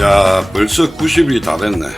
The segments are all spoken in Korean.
야, 벌써 90일이 다 됐네.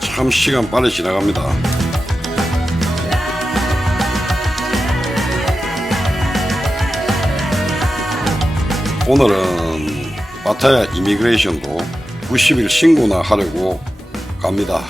참 시간 빨리 지나갑니다. 오늘은 파타야 이미그레이션도 90일 신고나 하려고 갑니다.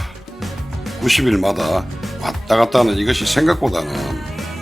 90일마다 왔다 갔다 하는 이것이 생각보다는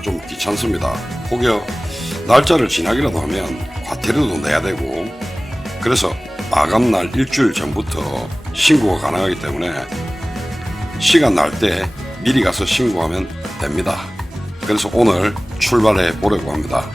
좀 귀찮습니다. 혹여 날짜를 지나기라도 하면 과태료도 내야 되고 그래서 마감날 일주일 전부터 신고가 가능하기 때문에 시간 날 때 미리 가서 신고하면 됩니다. 그래서 오늘 출발해 보려고 합니다.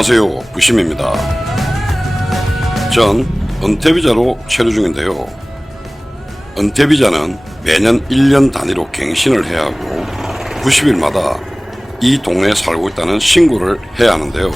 안녕하세요. 부심입니다. 전 은퇴비자로 체류 중인데요. 은퇴비자는 매년 1년 단위로 갱신을 해야 하고 90일마다 이 동네에 살고 있다는 신고를 해야 하는데요.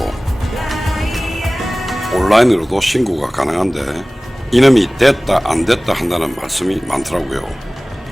온라인으로도 신고가 가능한데 이놈이 됐다 안 됐다 한다는 말씀이 많더라고요.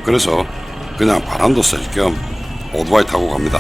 그래서 그냥 바람도 쐴겸 오토바이 타고 갑니다.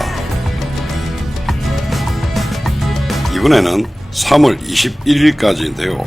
이번에는 3월 21일까지인데요.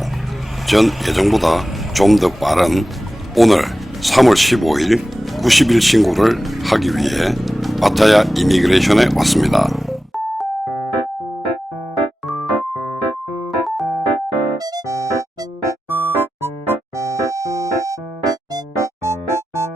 전 예정보다 좀 더 빠른 오늘 3월 15일 90일 신고를 하기 위해 파타야 이미그레이션에 왔습니다.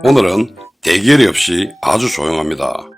오늘은 대기열이 없이 아주 조용합니다.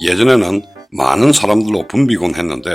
예전에는 많은 사람들로 붐비곤 했는데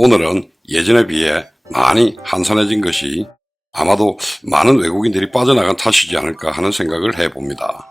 오늘은 예전에 비해 많이 한산해진 것이 아마도 많은 외국인들이 빠져나간 탓이지 않을까 하는 생각을 해봅니다.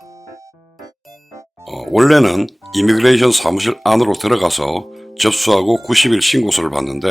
어, 원래는 이미그레이션 사무실 안으로 들어가서 접수하고 90일 신고서를 받는데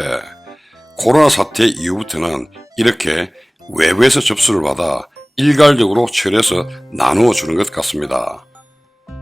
코로나 사태 이후부터는 이렇게 외부에서 접수를 받아 일괄적으로 처리해서 나누어 주는 것 같습니다.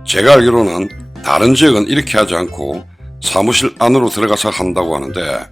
제가 알기로는 다른 지역은 이렇게 하지 않고 사무실 안으로 들어가서 한다고 하는데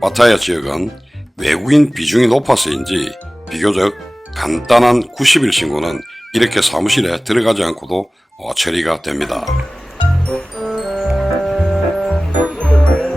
파타야 지역은 외국인 비중이 높아서인지 비교적 간단한 90일 신고는 이렇게 사무실에 들어가지 않고도 어, 처리가 됩니다.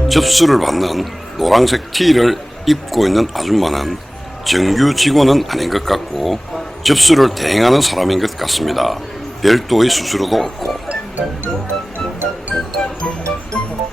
접수를 받는 노란색 티를 입고 있는 아줌마는 정규 직원은 아닌 것 같고 접수를 대행하는 사람인 것 같습니다. 별도의 수수료도 없고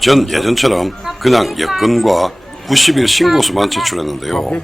전 예전처럼 그냥 여권과 90일 신고서만 제출했는데요.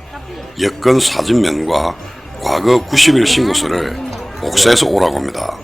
여권 사진면과 과거 90일 신고서를 복사해서 오라고 합니다.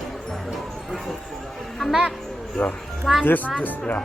Come back. Yeah. One, This, one. this, yeah.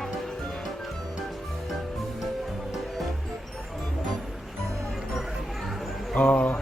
Uh,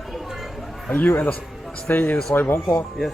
are you and stay in Soy Bongko? Yes.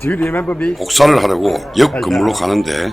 Do you remember me? 복사를 하려고 역 건물로 가는데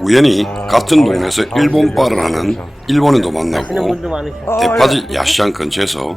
우연히 같은 동네에서 일본 바를 하는 일본인도 만나고 대파지 야시장 근처에서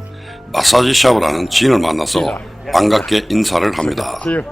마사지 샵을 하는 지인을 만나서 반갑게 인사를 합니다. 예.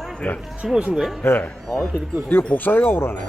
지금 오신 거예요? 예. 아, 이렇게 늦게 오신 이거 복사해가 오라네.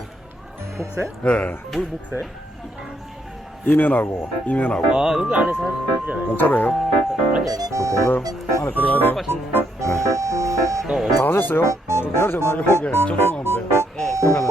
복세? 예. 뭘 복세? 이면하고, 이면하고. 아, 여기 안에서 하시잖아요. 공짜로 해요? 아니, 아니. 도저요? 안에 들어가야? 하시는 네. 너다 하셨어요? 좀 기다리세요. 나 여기 조금만 돼요. 네. 여기까지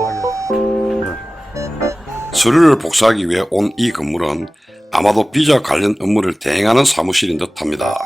서류를 복사하기 위해 온 이 건물은 아마도 비자 관련 업무를 대행하는 사무실인 듯 합니다.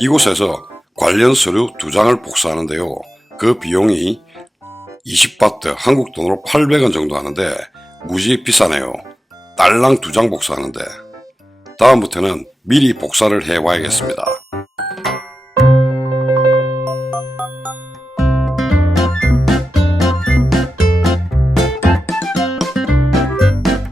이곳에서 관련 서류 두 장을 복사하는데요. 그 비용이 20바트 한국 돈으로 800원 정도 하는데 무지 비싸네요. 딸랑 두 장 복사하는데 다음부터는 미리 복사를 해와야겠습니다.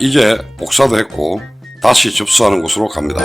이제 복사도 했고 다시 접수하는 곳으로 갑니다.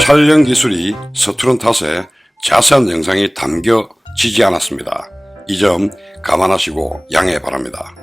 촬영 기술이 서투른 탓에 자세한 영상이 담겨지지 않았습니다. 이 점 감안하시고 양해 바랍니다.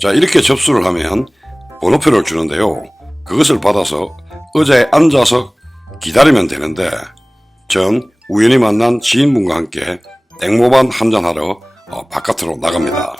자, 이렇게 접수를 하면 번호표를 주는데요. 그것을 받아서 의자에 앉아서 기다리면 되는데 전 우연히 만난 지인분과 함께 땡모반 한잔하러 어, 바깥으로 나갑니다.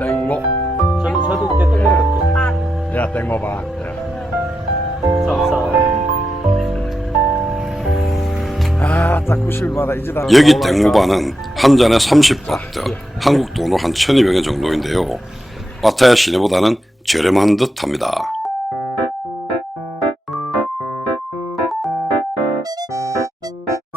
땡모. 저는 저도 이제 땡겨볼게요. 야, 땡모 봐. 야. 아, 딱 90마다 이제 다 여기. 땡모반은 한 잔에 30바트, 한국 돈으로 한 1200원 정도인데요. 파타야 시내보다는 저렴한 듯 합니다.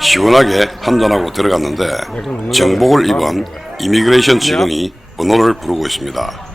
시원하게 한잔하고 들어갔는데 정복을 입은 이미그레이션 직원이 번호를 부르고 있습니다.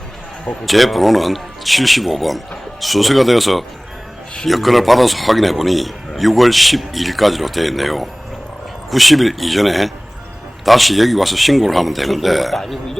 제 번호는 75번. 순서가 되어서 여권을 받아서 확인해 보니 6월 12일까지로 되어 있네요. 90일 이전에 다시 여기 와서 신고를 하면 되는데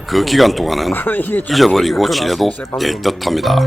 그 기간 동안은 잊어버리고 지내도 될 듯합니다.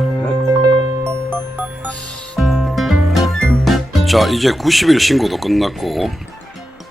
자, 이제 90일 신고도 끝났고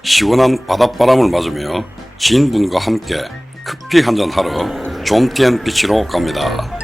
시원한 바닷바람을 맞으며 지인분과 함께 커피 한잔 하러 존티엔 비치로 갑니다.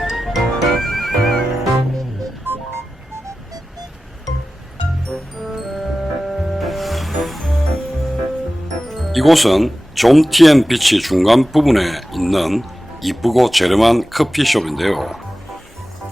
이곳은 존티엔 비치 중간 부분에 있는 이쁘고 저렴한 커피숍인데요.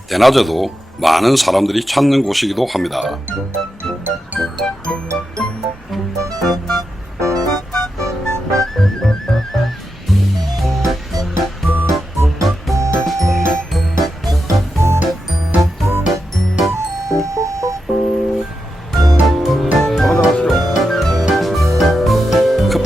대낮에도 많은 사람들이 찾는 곳이기도 합니다.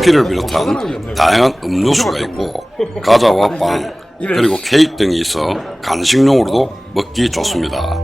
커피를 비롯한 다양한 음료수가 있고 과자와 빵 그리고 케이크 등이 있어 간식용으로도 먹기 좋습니다.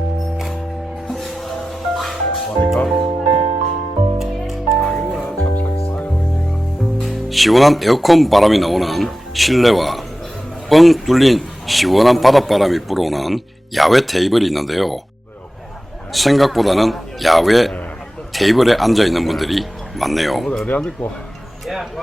시원한 에어컨 바람이 나오는 실내와 뻥 뚫린 시원한 바닷바람이 불어오는 야외 테이블이 있는데요. 생각보다는 야외 테이블에 앉아 있는 분들이 많네요.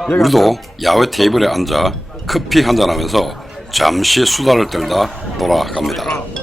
우리도 야외 테이블에 앉아 커피 한잔 하면서 잠시 수다를 떨다 돌아갑니다.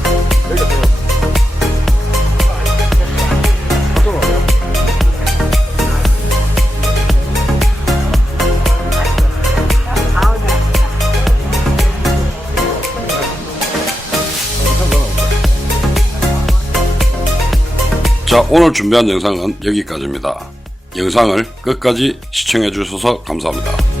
자, 오늘 준비한 영상은 여기까지입니다. 영상을 끝까지 시청해 주셔서 감사합니다.